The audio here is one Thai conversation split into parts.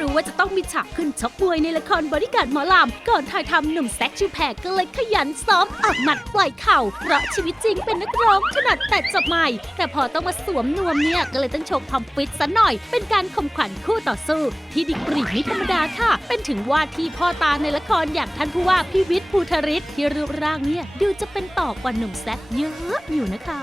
รู้ว่าจะต้องมีฉากขึ้นชกมวยในละครบริการหมอลำก่อนถ่ายทำหนุ่มแซคชูแพรก็เลยขยันซ้อมอัดหมัดปล่อยเข่า เพราะชีวิตจริงเป็นนักร้องถนัดแต่จับใหม่แต่พอต้องมาสวมนวมเนี่ยก็เลยต้องโชว์ความฟิตซะหน่อย เป็นการข่มขวัญคู่ต่อสู้ ที่ดิกรีไม่ธรรมดาค่ะ เป็นถึงว่าที่พ่อตาในละครอย่างท่านผู้ว่าพี่วิทย์ภูทริศที่รูปร่างเนี่ยดูจะเป็นต่อกว่าหนุ่มแซคเยอะอยู่นะคะ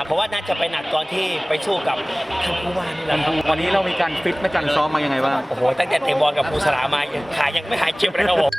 ครับ เพราะว่าน่าจะไปหนักตอนที่ไปสู้กับท่านผู้ว่านี่แหละครับวันนี้เรามีการฟิตในการซ้อมมายังไงบ้าง โอ้โห ตั้งแต่เตะบอลกับครูสลามายังขายังไม่หายเจ็บเลยครับผม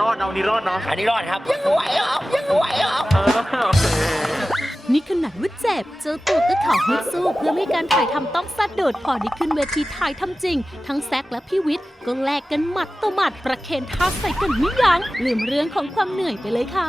รอดเอานี่รอดเนาะอันนี้รอดครับ ยังไหวครับยังไหวครับนี่ขนาดว่าเจ็บ เจอตัวก็ขอฮึดสู้เพื่อไม่ให้การถ่ายทำต้องสะดุดพอได้ขึ้นเวทีถ่ายทำจริง ทั้งแซกและพี่วิทย์ก็แลกกันหมัดต่อหมัด ประเคนท่าใส่กันไม่ยัง้งลืมเรื่องของความเหนื่อยไปเลยค่ะ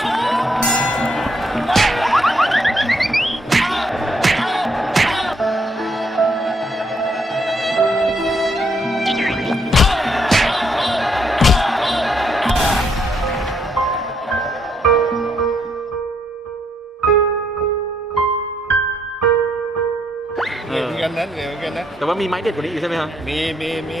เหนื่อยเหมือนกันนะเหนื่อยเหมือนกันนะ แต่ว่ามีไม้เด็ดกว่านี้อีกใช่ไหมครับ มีมีมี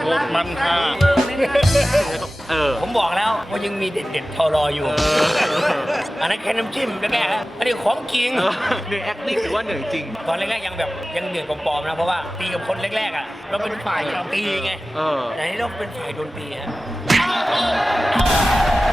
โคตรมันค่ะ เออ ผมบอกแล้วว่ายังมีเด็ดๆทอรออยู่เอออันนั้นแค่น้ำจิ้มแรกๆนะอันนี้ของจริง เหนื่อย acting หรือว่าเหนื่อยจริง ตอนแรกๆยังแบบยังเหนื่อยปลอมๆนะเพราะว่าตีกับคนแรกๆอะเราเป็นฝ่ายตีไงเออ แต่อันนี้เราเป็นฝ่ายโดนตีฮะ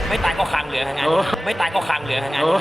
ไม่ตายก็คังเหลือฮะงานโอ้ไม่ตายก็คังเหลือฮะงานโอ้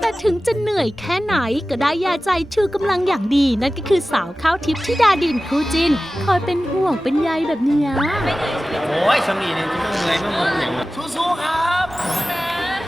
แต่ถึงจะเหนื่อยแค่ไหนก็ได้ยาใจชูกำลังอย่างดี นั่นก็คือสาวข้าวทิพย์ที่ดาดินคู่จิน คอยเป็นห่วงเป็นใยแบบเนี้ยโอ้ยสมีเนี่ยจะต้องเหนื่อยมากๆอย่างสู้ๆครับ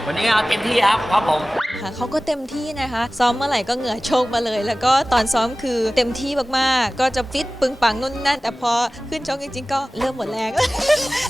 วันนี้เอาเต็มที่ครับครับผม ค่ะเขาก็เต็มที่นะคะ ซ้อมเมื่อไหร่ก็เหงื่อโชกมาเลย แล้วก็ตอนซ้อมคือเต็มที่มากๆ ก็จะฟิตปึงปังนู่นนั่นแต่พอขึ้นชกจริงๆ ก็เริ่มหมดแรง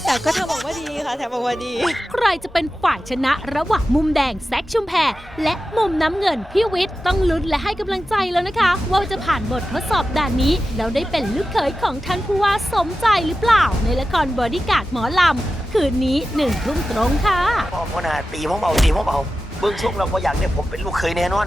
แต่ก็ทำออกมาดีค่ะทำออกมาดี ใครจะเป็นฝ่ายชนะระหว่างมุมแดงแซคชุมแพรและมุมน้ำเงินพี่วิทย์ต้องลุ้นและให้กำลังใจแล้วนะคะ ว่าจะผ่านบททดสอบด่านนี้แล้วได้เป็นลูกเขยของท่านผู้ว่าสมใจหรือเปล่า ในละครบอดี้การ์ดหมอลำคืนนี้หนึ่งทุ่มตรงค่ะ พ่อพ่อนาตีพ่อเบาตีพ่อเบา เบื้องช่วงเราก็อยากได้ผมเป็นลูกเคยแน่นอน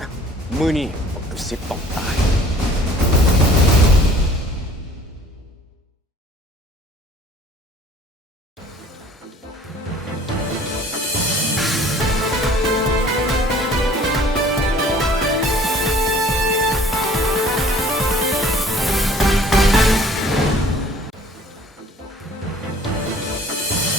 มือนี่ผมกระซิบต้องตาย